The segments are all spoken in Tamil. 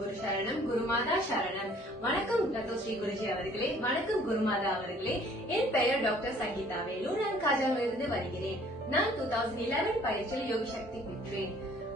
குரு சரணம் குருமாதா சரணம். வணக்கம் ரத்தோ ஸ்ரீ குருஜி அவர்களே வணக்கம் குருமாதா அவர்களே. என் பெயர் டாக்டர் சங்கீதா வேலு. நான் காஜாவிலிருந்து வருகிறேன். நான் டூ தௌசண்ட் இலவன் பயிற்சியில் யோக சக்தி பெற்றேன்.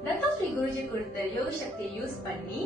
ரத்தோ ஸ்ரீ குருஜி கொடுத்த யோக சக்தியை யூஸ் பண்ணி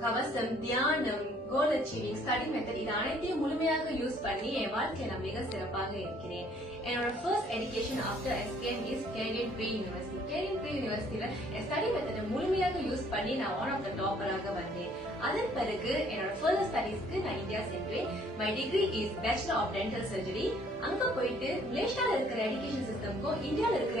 கவசம் தியானம் கோல் அச்சீவிங் ஸ்டடி மெத்தட் இது அனைத்தையும் முழுமையாக யூஸ் பண்ணி என் வாழ்க்கையை நான் மிக சிறப்பாக இருக்கிறேன். என்னோட ஃபர்ஸ்ட் எஜுகேஷன் ஆஃப்டர் எஸ்கேன் கேரியன் ப்ரீ யூனிவர்சிட்டி கேரியன் ப்ரீ யூனிவர்சிட்டியில என் ஸ்டடி மெத்தடை முழுமையாக யூஸ் பண்ணி நான் ஒன் ஆஃப் த டாப்பராக வந்தேன். அதன் பிறகு என்னோட ஃபர்தர் ஸ்டடீஸ்க்கு நான் இந்தியா சென்றேன். My degree is bachelor of dental surgery அங்க போயிட்டு மலேசியால இருக்கிற எஜுகேஷன் சிஸ்டம்க்கும் இந்தியால இருக்கிற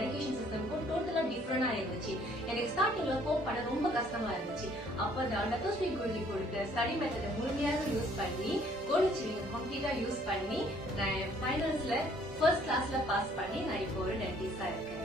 எஜுகேஷன் சிஸ்டம்க்கும் டோட்டலா டிஃப்ரெண்டா இருந்துச்சு. எனக்கு ஸ்டார்டிங்ல கோப் பண்ண ரொம்ப கஷ்டமா இருந்துச்சு. அப்பதான் லத்தோஸ்ரீ குருஜி கொடுத்த ஸ்டடி மெத்தடை முழுமையாக யூஸ் பண்ணி கோலிச்சிவிங்க கம்ப்ளீட்டா யூஸ் பண்ணி நான் ஃபைனல்ஸ்ல ஃபர்ஸ்ட் கிளாஸ்ல பாஸ் பண்ணி நான் இப்போ ஒரு டென்டிஸ்டா இருக்கேன்.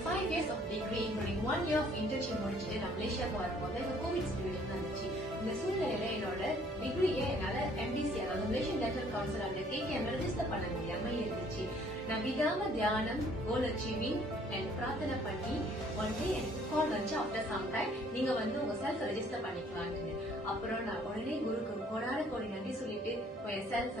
Years of degree including one year of internship முடிச்சுட்டு நான் மலேசியாவுக்கு வரும்போது இந்த கோவிட் சுச்சுவேஷன் வந்துச்சு இந்த சூழ்நிலையில என்னோட டிகிரியை என்னால எம்டிசி அதாவது மலேசியன் டென்டல் கவுன்சில் அந்த கேகேஎம் ரெஜிஸ்டர் பண்ண முடியாம இருந்துச்சு. நான் விடாம தியானம் கோல் அச்சீவிங் அண்ட் பிரார்த்தனை பண்ணி ஒன் டே எனக்கு கால் வந்துச்சு ஆஃப்டர் சம் டைம் நீங்க வந்து உங்க செல்ஃப் ரெஜிஸ்டர் பண்ணிக்கலாம்னு அப்புறம் நான் உடனே குருக்கு கோடான கோடி நன்றி சொல்லிட்டு என் செல்ஃப்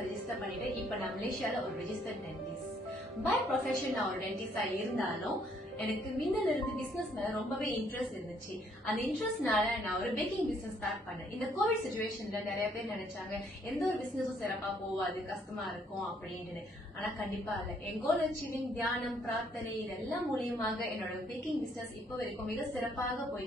ரெஜிஸ்டர் பண்ணிட்டு இப்ப நான் மலேசியால ஒரு ரெஜிஸ்டர் டென்டிஸ்ட் பை ப்ரொஃபஷன் நான் ஒரு டென்டிஸ்டா இருந்தாலும் எனக்கு மின்னல இருந்து பிசினஸ் மேல ரொம்பவே இன்ட்ரெஸ்ட் இருந்துச்சு. அந்த இன்ட்ரெஸ்ட்னால நான் ஒரு பேக்கிங் பிசினஸ் ஸ்டார்ட் பண்ணேன். இந்த கோவிட் சுச்சுவேஷன்ல நிறைய பேர் நினைச்சாங்க எந்த ஒரு பிசினஸும் சிறப்பா போவாது கஷ்டமா இருக்கும் அப்படின்னு ஆனா கண்டிப்பா இல்ல. என் அச்சீவிங் தியானம் பிரார்த்தனை இதெல்லாம் மூலியமாக என்னோட பேக்கிங் பிசினஸ் இப்போ வரைக்கும் மிக சிறப்பாக போய்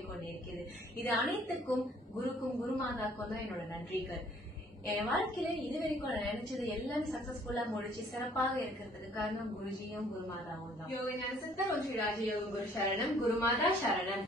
கொண்டிருக்கிறது இது அனைத்துக்கும் குருக்கும் குருமாதாக்கும் தான் என்னோட நன்றிகள். என் வாழ்க்கையில இது வரைக்கும் நான் நினைச்சது எல்லாமே சக்சஸ்ஃபுல்லா முடிச்சு சிறப்பாக இருக்கிறதுக்கு காரணம் குருஜியும் குருமாதாவும் தான். யோக சித்தர் ஒன்று ராஜயோகம் குரு சரணம் குருமாதா சரணம்.